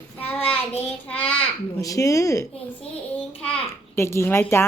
สวัสดีค่ะหนูหนูชื่อเด็กชื่ออิงค่ะเด็กหญิงอะไรจ๊ะ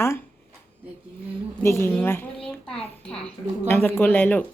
เด็กหญิงเลยลูกเด็กหญิงอะไรบุริปัดค่ะดูนามสกุลอะไรลูก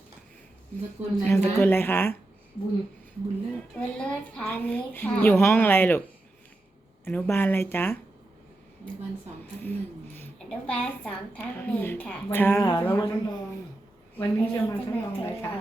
นามสกุลอะไรนามสกุลอะไรคะ บุญ บุญเลิศบุญเลิศพาณิชย์ค่ะ อยู่ห้องอะไรลูก อนุบาลอะไรจ๊ะ อนุบาลสองทับหนึ่งอนุบาลสองทับหนึ่งค่ะ ค่ะ แล้ววันทดลองวันนี้จะมาทดลองอะไรคะ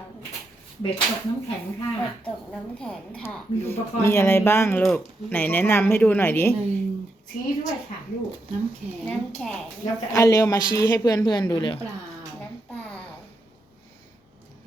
เบ็ดตกน้ำแข็งค่ะ กดตกน้ำแข็งค่ะ มีอุปกรณ์มีอะไรบ้างลูก ไหนแนะนำให้ดูหน่อยดิหนึ่งชี้ด้วยค่ะลูกน้ำแข็งน้ำแข็ง แล้วจะอะเร็วมาชี้ให้เพื่อนเพื่อนๆดูเร็ว น้ำเปล่าน้ำเปล่า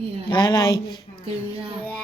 นี่อะไรแล้วอะไร เกลือ เกลือ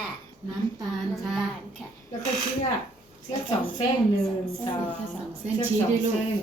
น้ำตาลน้ำค่ะ ตาลค่ะ แล้วก็เชือกเชือกสองเส้นหนึ่งสองเชือกสองเส้นชือกชี้ด้วยลูกสองเส้น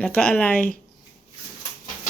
แล้วก็อะไร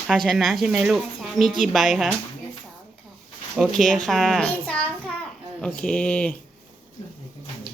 ภาชนะใช่ไหมลูกมีกี่ใบคะมีสองค่ะ โอเคค่ะ มีสองค่ะเออ โอเค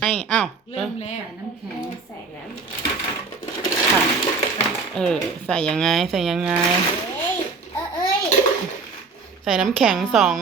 ไอ้อ้าวเริ่มแล้วน้ำแข็งใส่น้ค่ะเออ ใส่ยังไง ใส่ยังไงำเอ้ยเออเอ้ยใส่น้ำแข็งสอง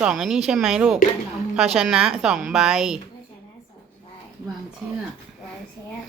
สองอันนี้ใช่ไหมลูก ภาชนะสองใบภาชนะสองใบวางเชือกวางเชือก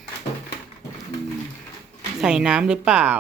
อืมใส่น้ำหรือเปล่า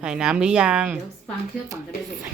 ใส่น้ำหรือยัง เดี๋ยววางเชือกก่อนก็ได้ลูกไป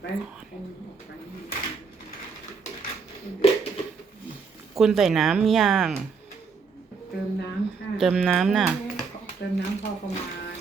เป็นออกไป คุณใส่น้ำยังเติมน้ำค่ะเติมน้ำน่ะ เติมน้ำพอประมาณ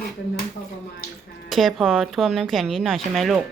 ลูกเติมน้ำพอประมาณค่ะแค่พอท่วมน้ำแข็งนิดหน่อยใช่ไหมลูก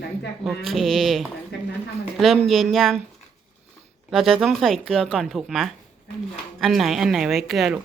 หลังจากนั้นโอเค หลังจากนั้นทำอะไรเริ่มเย็นยังเราจะต้องใส่เกลือก่อนถูกไหมะอันอันไหนอันไหนไว้เกลือลูก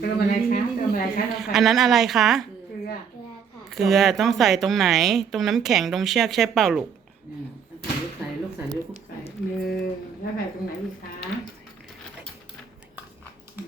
เติมอะไรคะเติมอะไรคะเราใส่อันนั้นอะไรคะ เกลือเกลือค่ะเกลือต้องใส่ตรงไหน ตรงน้ำแข็งตรงเชือกใช่เปล่าลูกอ่าใส่ลูกใส่ลูกใส่ลูกใส่ หนึ่งแล้วใส่ตรงไหนอีกคะ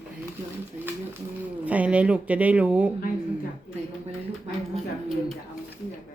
ใส่เยอะๆใส่เยอะๆเออใส่เลยลูกจะได้รู้ให้เขาจับใส่ลงไปเลยลูกไม่เขาจับเองจะเอาเชือกไป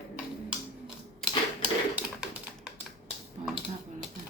พอแล้วค่ะพอแล้วค่ะ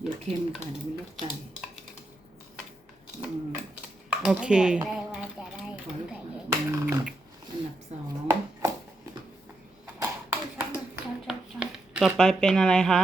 เดี๋ยวเค็มค่ะเดี๋ยวมันลดใจอืมโอเคได้ว่าจะได้พอแล้วใส่ค่ะเองอืมอันดับสองต่อไปเป็นอะไรคะ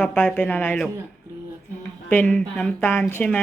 ต่อไปเป็นอะไรลูกเชือกเกลือค่ะเป็นน้ำตาลใช่ไหม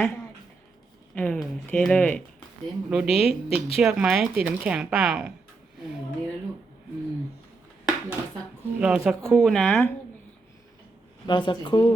เออ เทเลยเทหมดูดิ ติดเชือกไหม ติดน้ำแข็งเปล่า เออนี่แล้วลูกอืมรอสักครู่ รอสักครู่นะ รอสักครู่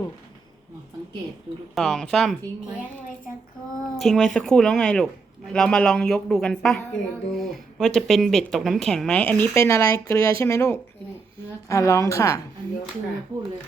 ลองสังเกตดูลูกสองสามทิ้งไว้เลี้ยงไว้สักครู่ ทิ้งไว้สักครู่แล้วไงลูก เรามาลองยกดูกันปะเกลือดูว่าจะเป็นเบ็ดตกน้ำแข็งไหม อันนี้เป็นอะไรเกลือใช่ไหมลูกเกลืออะลองค่ะ อันนี้เกลือพูดเลย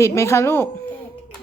ติดไหมคะลูก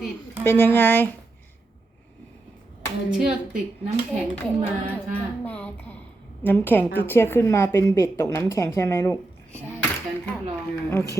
ติดค่ะเป็นยังไง เอ่อเชือกติดน้ำแข็งขึ้นมาค่ะขึ้นมาค่ะ น้ำแข็งติดเชือกขึ้นมาเป็นเบ็ดตกน้ำแข็งใช่ไหมลูก ใช่การทดลองโอเค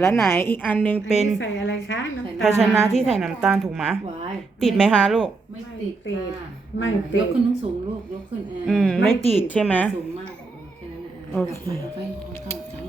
แล้วไหนอีกอันนึงเป็นใส่อะไรคะน้ำตลภาชนะที่ใส่น้ำตาลถูกไหมะวายติดไหมคะลูก ไม่ติดติดค่ะไม่ติดยกขึ้นทั้งสูงลูกยกขึ้นเอออืมไม่ติดใช่ไหม สูงมากแค่นั้นนะโอเคาไปเอาเข้าจัง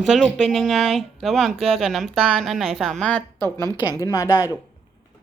ลสรุปเป็นยังไง ระหว่างเกลือกับน้ำตาล อันไหนสามารถตกน้ำแข็งขึ้นมาได้ลูก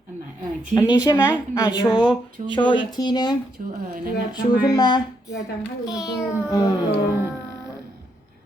อันไหนเอออันนี้ใช่ไหมอะโชว์ชูโชว์อีกทีนึงโชว์เออนั่นนะชูขึ้นมา เกลือทำให้อุณหภูมิอืลมดลง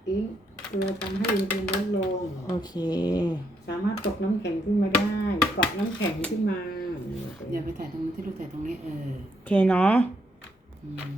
อิงเกลือทำให้อุณหภูมิลดลง โอเค สามารถตกน้ำแข็งขึ้นมาได้เกาะน้ำแข็งขึ้นมาอย่าไปถ่ายตรงนี้ที่ลูกถ่ายตรงนี้เออโอเคเนาะ อืม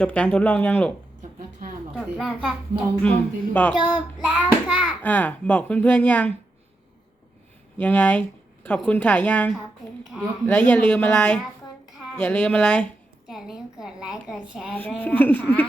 จบการทดลองยังลูก จับราคาบอกจบสิแล้วค่ะ มองอืกล้อมงสิลูก บอก จบแล้วค่ะ อ่า บอกเพื่อนๆยัง ยังไง ขอบคุณค่ะยัง ขอบคุณค่ะยกแล้วอย่าลืมอะไร ขอบคุณค่ะอย่าลืมอะไร อย่าลืมกดไลค์ กดแชร์ด้วยนะคะ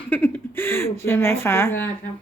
ใช่ไหมคะเกลือครับ